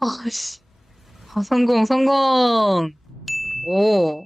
아씨. 아, 성공, 성공. 오.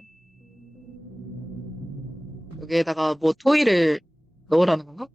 여기에다가 뭐 토이를 넣으라는 건가?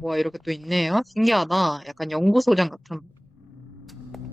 뭐가 이렇게 또 있네요. 신기하다. 약간 연구소장 같은.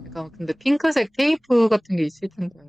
약간 근데 핑크색 테이프 같은 게 있을 텐데.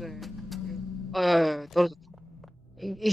네. 아, 떨어졌다. 이, 이,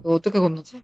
이거 어떻게 건너지?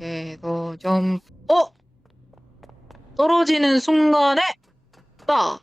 이렇게 해서 점, 어? 떨어지는 순간에 딱!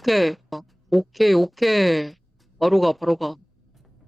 오케이. 어, 오케이, 오케이. 바로 가, 바로 가.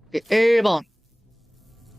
오케이, 1번.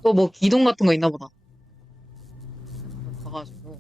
또 뭐 기둥 같은 거 있나 보다. 가가지고.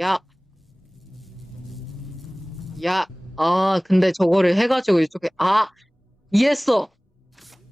야. 야. 아, 근데 저거를 해가지고 이쪽에, 아! 이해했어!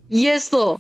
이해했어!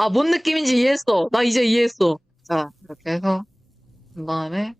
아, 뭔 느낌인지 이해했어! 나 이제 이해했어! 자, 이렇게 해서, 그 다음에,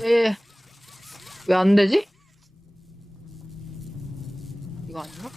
예, 왜 안 되지? 이거 아닌가?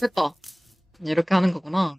됐다. 이렇게 하는 거구나.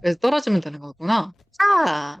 그래서 떨어지면 되는 거구나. 자!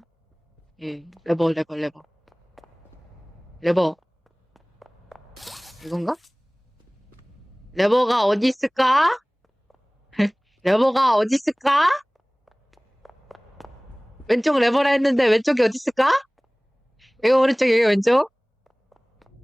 예, 레버, 레버, 레버. 레버. 이건가? 레버가 어디 있을까? 레버가 어디 있을까? 왼쪽 레버라 했는데 왼쪽이 어디 있을까? 이거 오른쪽, 이거 왼쪽?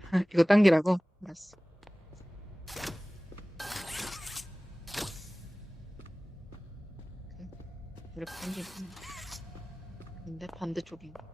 이거 당기라고? 알았어. 이렇게 당기고. 근데 반대쪽인가?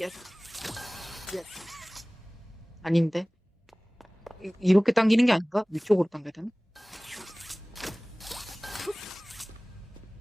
예. 예. 예. 아닌데? 이- 이렇게 당기는 게 아닌가? 위쪽으로 당겨야 되나?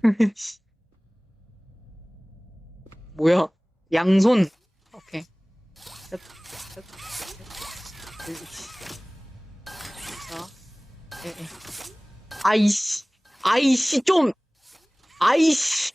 뭐야? 양손. 오케이. 아이씨. 아이씨, 좀. 아이씨.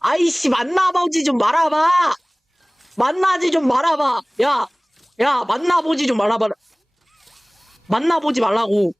아이씨, 만나보지 좀 말아봐. 만나지 좀 말아봐. 야, 야, 만나보지 좀 말아봐. 만나보지 말라고.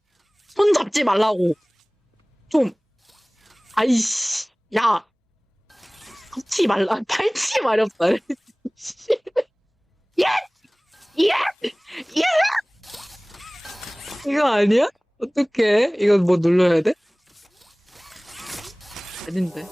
손 잡지 말라고. 좀. 아이씨. 야. 팔치 말라. 팔치 마렵다. 예! 예! 예! 이거 아니야? 어떡해? 이거 뭐 눌러야 돼? 아닌데.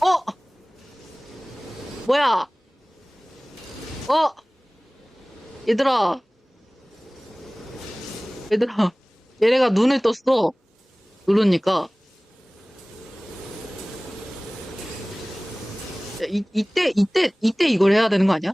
어! 뭐야? 어! 얘들아. 얘들아. 얘네가 눈을 떴어. 누르니까. 야, 이, 이때, 이때, 이때 이걸 해야 되는 거 아니야?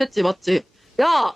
했지, 맞지? 야!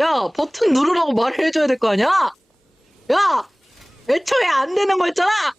야, 버튼 누르라고 말을 해줘야 될 거 아니야? 야! 애초에 안 되는 거였잖아!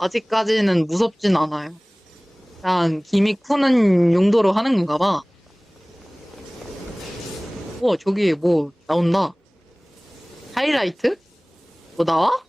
아직까지는 무섭진 않아요. 그냥 기믹 푸는 용도로 하는 건가 봐. 어, 저기 뭐 나온다. 하이라이트? 뭐 나와?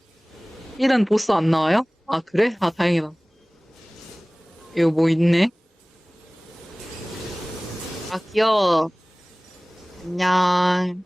이런 보스 안 나와요? 아, 그래? 아, 다행이다. 이거 뭐 있네? 아, 귀여워. 안녕.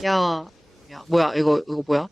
귀여워. 야, 뭐야, 이거, 이거 뭐야?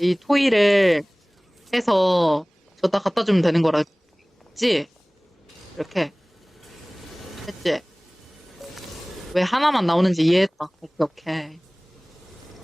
이 토이를 해서 저다 갖다 주면 되는 거라지? 이렇게. 했지? 왜 하나만 나오는지 이해했다. 오케이, 오케이.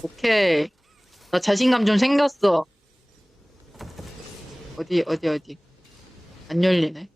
오케이. 나 자신감 좀 생겼어. 어디, 어디, 어디. 안 열리네.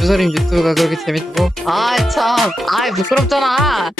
주설님 유튜브가 그렇게 재밌고. 아, 참. 아, 부끄럽잖아.